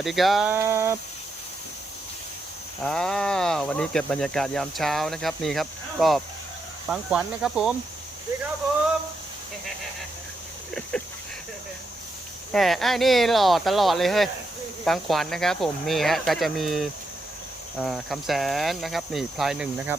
วัสดีครับอ้าววันนี้เก็บบรรยากาศยามเช้านะครับนี่ครับก็ฟังขวัญนะครับผมดีครับผมแหมไอ้นี่หล่อตลอดเลยเฮ้ยฟังขวัญนะครับผมนี่ฮะก็จะมีเอ่อคำแสนนะครับนี่พลายหนึ่งนะครับ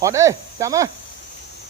ออดเอ้ยจำมา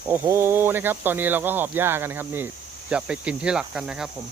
โอ้โหนะครับ ตอนนี้เราก็หอบหญ้ากันนะครับ นี่จะไปกินที่หลักกันนะครับผม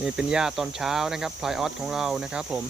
นี่เป็นหญ้าตอนเช้านะครับพลายออสของเรานะครับผม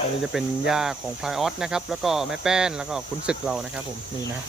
อันนี้จะเป็นหญ้าของพลายออสนะครับ แล้วก็แม่แป้นแล้วก็ขุนศึกเรานะครับผมนี่นะ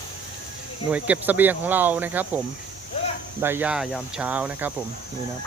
หน่วยเก็บเสบียงของเรานะครับ ผมได้หญ้ายามเช้านะครับ ผมนี่นะ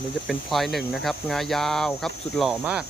นี่จะเป็นพลายหนึ่งนะครับ งายาวครับสุดหล่อมาก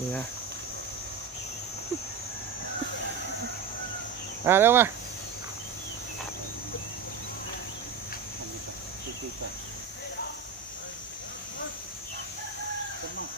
นี่นะอะเร็วมา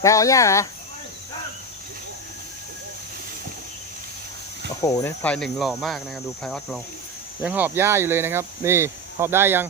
แต่เอาย่าเหรอโอ้โหเนี่ยพลายหนึ่งหล่อมากนะครับดูพลายออสเรายังหอบหญ้าอยู่เลยนะครับ นี่หอบได้ยัง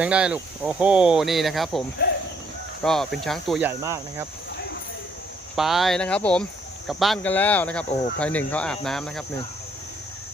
ยังได้ลูกโอ้โหนี่นะครับ ผม ก็เป็นช้างตัวใหญ่มากนะครับ ไปนะครับ ผมกลับบ้านกันแล้วนะครับ โอ้พลายหนึ่งเขาอาบน้ำนะครับนี่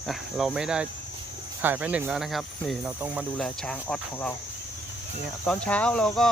อะเราไม่ได้ถ่ายไปหนึ่งแล้วนะครับ นี่เราต้องมาดูแลช้างออสของเราเนี่ยตอนเช้าเราก็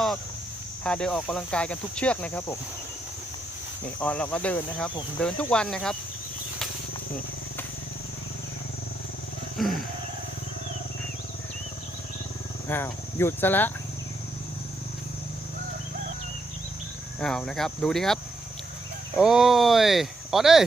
พาเดินออกกำลังกายกันทุกเชือกนะครับผมนี่ออนเราก็เดินนะครับ ผมเดินทุกวันนะครับนี่อ้าวหยุดซะละอ้าวนะครับ ดูดิครับ โอ้ยออดเอ้ย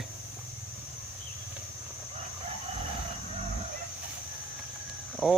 โอ้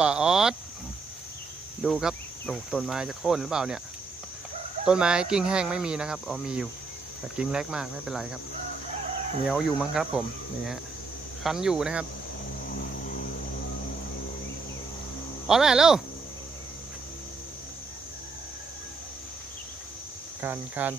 บ่าออดดูครับ โอ้ต้นไม้จะโค่นหรือเปล่าเนี่ย ต้นไม้กิ่งแห้งไม่มีนะครับอ๋อมีอยู่ แต่กิ่งเล็กมากไม่เป็นไรครับ เหนียวอยู่มั้งครับ ผมนี่ฮะคันอยู่นะครับออนแม่เร็วคันคัน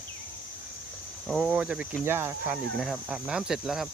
โอ้จะไปกินหญ้าคันอีกนะครับอาบน้ำเสร็จแล้วครับ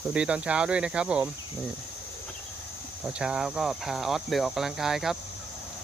สวัสดีตอนเช้าด้วยนะครับผมนี่ เช้าก็พาออสเดินออกกำลังกายครับ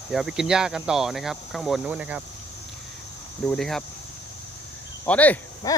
เดี๋ยวไปกินหญ้ากันต่อนะครับ ข้างบนนู้นนะครับ ดูดิครับออสดิมา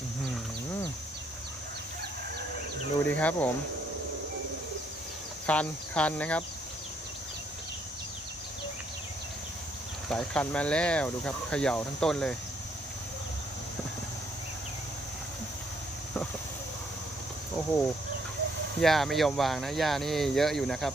อื้อหือดูดิครับผม คันคันนะครับ สายคันมาแล้วดูครับเขย่าทั้งต้นเลย โอ้โหหญ้าไม่ยอมวางนะหญ้านี่เยอะอยู่นะครับ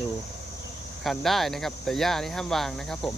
ดูคันได้นะครับ แต่หญ้านี่ห้ามวางนะครับ ผม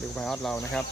ดูไปออดเรานะครับ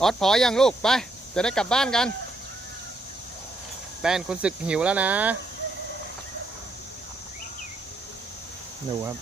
ออดพออยังลูกไป จะได้กลับบ้านกัน แป้นคนศึกหิวแล้วนะหนูครับ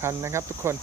คันนะครับทุกคน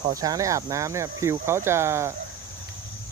พอช้างได้อาบน้ำเนี่ยผิวเขาจะ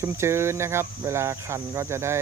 ชุ่มชื้นนะครับ เวลาคันก็จะได้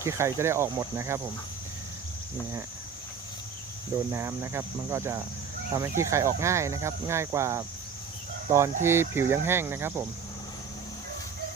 ขี้ไครจะได้ออกหมดนะครับผมนี่ฮะโดนน้ำนะครับ มันก็จะทำให้ขี้ไครออกง่ายนะครับ ง่ายกว่าตอนที่ผิวยังแห้งนะครับผม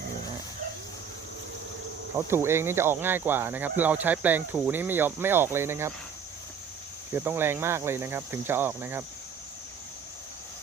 นี่ฮะเขาถูเองนี่จะออกง่ายกว่านะครับ เราใช้แปรงถูนี่ไม่ยอมไม่ออกเลยนะครับคือต้องแรงมากเลยนะครับ ถึงจะออกนะครับ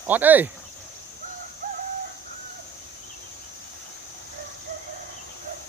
ออดเอ้ย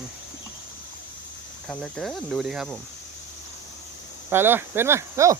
นคันเหลยเกินดูดิครับผมไปเลยเป็นมาเร็ว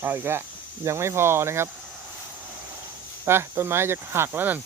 เอาอีกแล้วยังไม่พอนะครับไปต้นไม้จะหักแล้วนั่น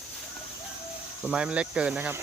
ต้นไม้มันเล็กเกินนะครับ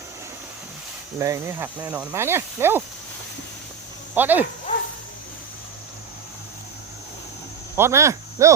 แรงนี่หักแน่นอนมาเนี่ยเร็วออดดิออดมาเร็ว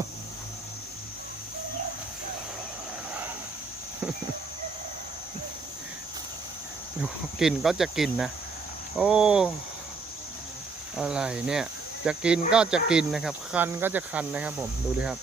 ดูกินก็จะกินนะ โอ้ อะไรเนี่ย จะกินก็จะกินนะครับ คันก็จะคันนะครับ ผมดูดิครับ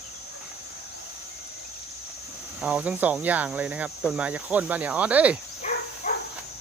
เอาทั้งสองอย่างเลยนะครับต้นไม้จะค่นป่ะเนี่ยออดเอ้ย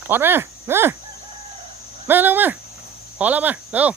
ออดแมามามาเร็วมาพอแล้วมาเร็ว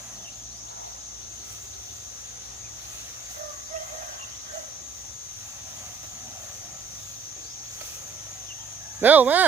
เร็วมา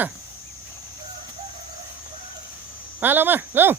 มาเร็วมา เร็ว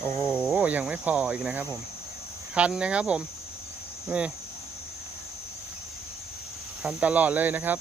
โอ้โห ยังไม่พออีกนะครับผม คันนะครับผม นี่ คันตลอดเลยนะครับ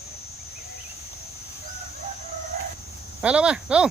มาเร็วมา เร็ว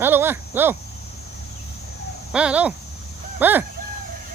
มาลงมา เร็ว มาเร็วมา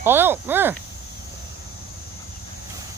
พอแล้วมา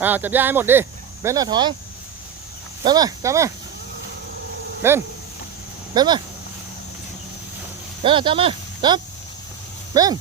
อ้าวจับยาให้หมดดิเบนมาถอยเบนมาจับมาเบนเบนมาเบนจับมาจับเบน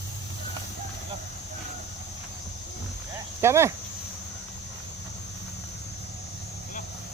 จับมา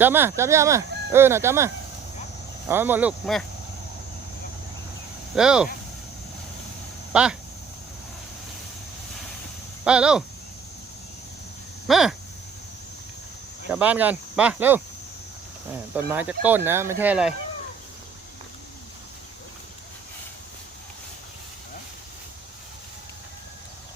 จับมาจับยามาเออน่ะจับมาเอาหมดลูกมาเร็วไป ไปเร็วมากลับบ้านกันมาเร็วต้นไม้จะก้นนะ ไม่ใช่อะไร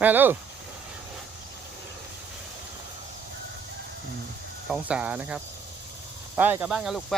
มาเร็วท้องสานะครับ ไปกลับบ้านกันลูกไป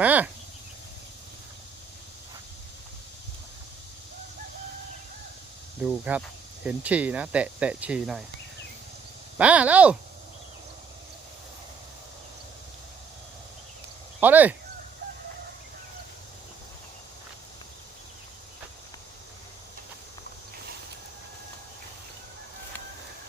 มา ดูครับ เห็นฉี่นะ แตะแตะฉี่หน่อย มาเร็วพอดิ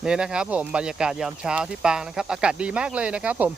นี่นะครับผมบรรยากาศยามเช้าที่ปางนะครับ อากาศดีมากเลยนะครับผม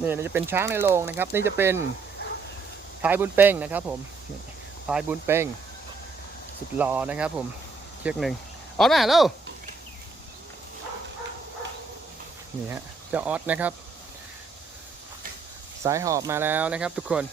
นี่จะเป็นช้างในโรงนะครับ นี่จะเป็น พายบุญเป้งนะครับผมพายบุญเป้งสุดหล่อนะครับผมเชือกหนึ่งออดมาแล้วนี่ฮะเจ้าออดนะครับ สายหอบมาแล้วนะครับทุกคน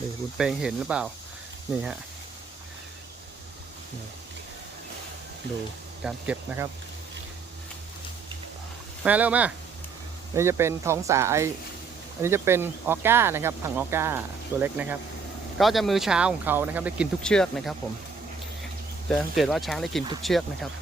นี่บุญเป้งเห็นหรือเปล่า นี่ฮะดูการเก็บนะครับ มาเร็วมา นี่จะเป็นท้องสาย อันนี้จะเป็นออก้านะครับผังออก้าตัวเล็กนะครับ ก็จะมือเช้าของเขานะครับ ได้กินทุกเชือกนะครับผมจะสังเกตว่าช้างได้กินทุกเชือกนะครับ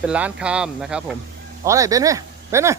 เป็นร้านข้ามนะครับผมอออะไรเบนไหมเบนไหม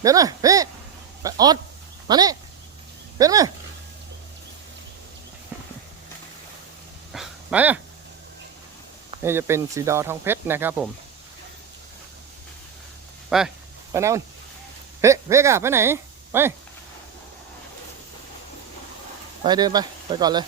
เบนไหมพี่ไปออดมานี่เบนไหมมาเนี่ยนี่จะเป็นสีดอทองเพชรนะครับผม ไป ไปนะมันเฮ้เฮ้กอะไปไหน ไป ไปเดินไป ไปก่อนเลย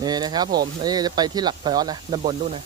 นี่นะครับผม นี่จะไปที่หลักพยอดนะด้านบนนู่นนะ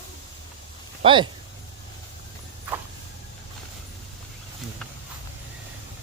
ไป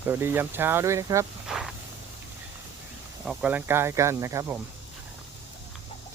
สวัสดียามเช้าด้วยนะครับ ออกกำลังกายกันนะครับผม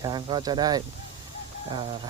ช้างก็จะได้อ่า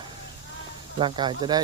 ร่างกายจะได้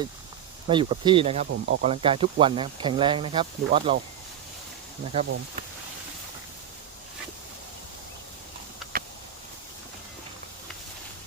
ไม่อยู่กับที่นะครับ ผมออกกำลังกายทุกวันนะครับแข็งแรงนะครับ ดูออสเรานะครับผม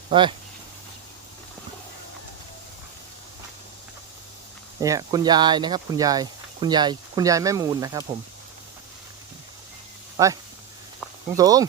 ไปเนี่ยคุณยายนะครับ คุณยาย คุณยาย คุณยายแม่มูลนะครับ ผม ไปสูงสูง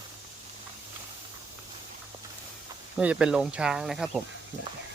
นี่จะเป็นโรงช้างนะครับ ผม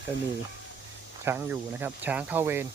จะมี ช้างอยู่นะครับ ช้างเข้าเวร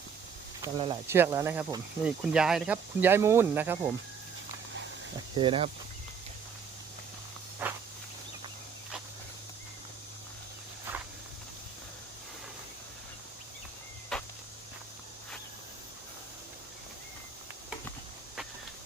กันหลายๆเชือกแล้วนะครับ ผมนี่คุณยายนะครับ คุณยายมูลนะครับ ผมโอเคนะครับ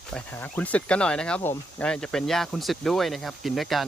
ไปหาคุณศึกกันหน่อยนะครับ ผมจะเป็นย่าคุณศึกด้วยนะครับ กินด้วยกัน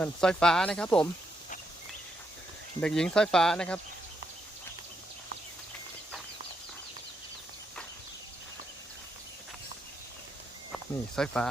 นั่นสร้อยฟ้านะครับผม เด็กหญิงสร้อยฟ้านะครับ นี่สร้อยฟ้า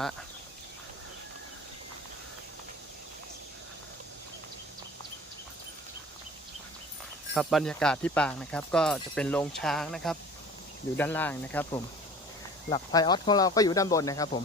ครับบรรยากาศที่ปางนะครับ ก็จะเป็นโรงช้างนะครับ อยู่ด้านล่างนะครับผม หลักไพออสของเราก็อยู่ด้านบนนะครับผม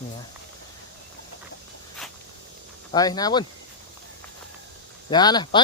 เนี่ย ไปนะบุญอย่านะไป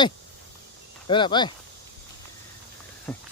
เออนะไป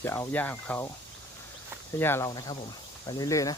จะเอาย่าของเขาให้ย่าเรานะครับผมไปเรื่อยๆนะ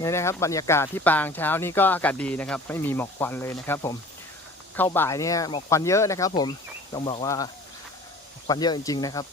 นี่นะครับบรรยากาศที่ปางเช้านี้ก็อากาศดีนะครับ ไม่มีหมอกควันเลยนะครับ ผมเข้าบ่ายเนี่ยหมอกควันเยอะนะครับ ผมต้องบอกว่าควันเยอะจริง ๆ นะครับ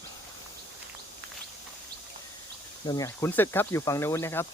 นั่นไงขุนศึกครับอยู่ฝั่งนู้นนะครับ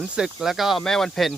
ขุนศึกแล้วก็แม่วันเพ็ญ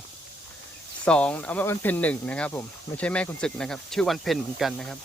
สองเอาแม่วันเพ็ญหนึ่งนะครับผมไม่ใช่แม่ขุนศึกนะครับ ชื่อวันเพ็ญเหมือนกันนะครับ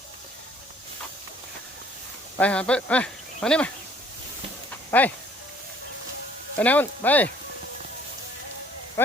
ไปหาไปมามานี่มาไปไปนะมันไปไป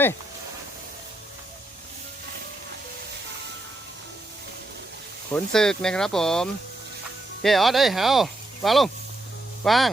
ขุนศึกนะครับผมเกออสเอ้ยเอาวางลงวาง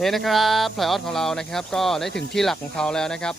นี่นะครับพลายออสของเรานะครับ ก็ได้ถึงที่หลักของเขาแล้วนะครับ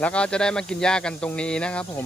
แล้วก็จะได้มากินหญ้ากันตรงนี้นะครับ ผม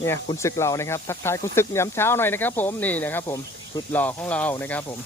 เนี่ยคุณศึกเรานะครับ ทักทายคุณศึกย้ำเช้าหน่อยนะครับ ผมนี่นะครับ ผมสุดหล่อของเรานะครับ ผม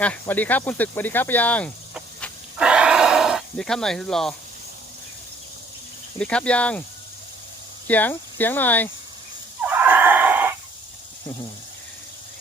อะสวัสดีครับคุณศึกสวัสดีครับปยังสวัสดีครับหน่อยสุดหล่อสวัสดีครับยังเสียงเสียงหน่อย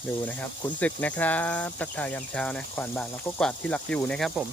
ดูนะครับขุนศึกนะครับทักทายยามเช้านะขวานบานเราก็กวาดที่หลักอยู่นะครับผม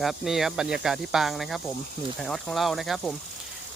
ครับนี่ครับบรรยากาศที่ปางนะครับ ผมนี่ไพออสของเรานะครับ ผม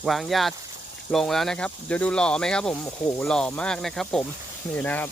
วางญาติลงแล้วนะครับเดี๋ยวดูหล่อไหมครับผมโอ้โหหล่อมากนะครับ ผมนี่นะครับ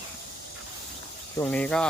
ช่วงนี้ก็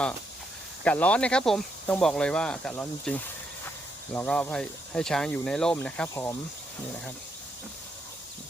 อากาศร้อนนะครับ ผมต้องบอกเลยว่าอากาศร้อนจริงๆ เราก็ให้ให้ช้างอยู่ในร่มนะครับ ผมนี่นะครับ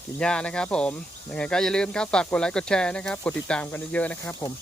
กินหญ้านะครับ ผมยังไงก็อย่าลืมครับฝากกดไลค์กดแชร์นะครับ กดติดตามกันเยอะๆนะครับ ผม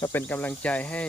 ก็เป็นกำลังใจให้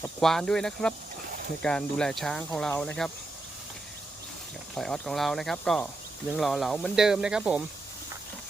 กับควานด้วยนะครับ ในการดูแลช้างของเรานะครับไฟออสของเรานะครับ ก็ยังหล่อเหลาเหมือนเดิมนะครับ ผม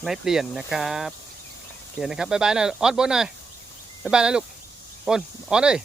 ไม่เปลี่ยนนะครับโอเคนะครับบ๊ายบายหน่อยออสบนหน่อยบ๊ายบายนะลูกบนออสเอ้ย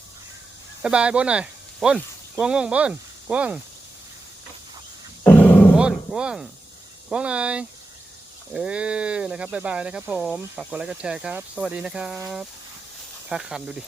บ๊ายบายบนหน่อยบนกวางง่วงบนกวางบนกวางกวางหน่อยเออนะครับบ๊ายบายนะครับ ผมฝากกดไลค์กดแชร์ครับ สวัสดีนะครับ ถ้าคันดูดิ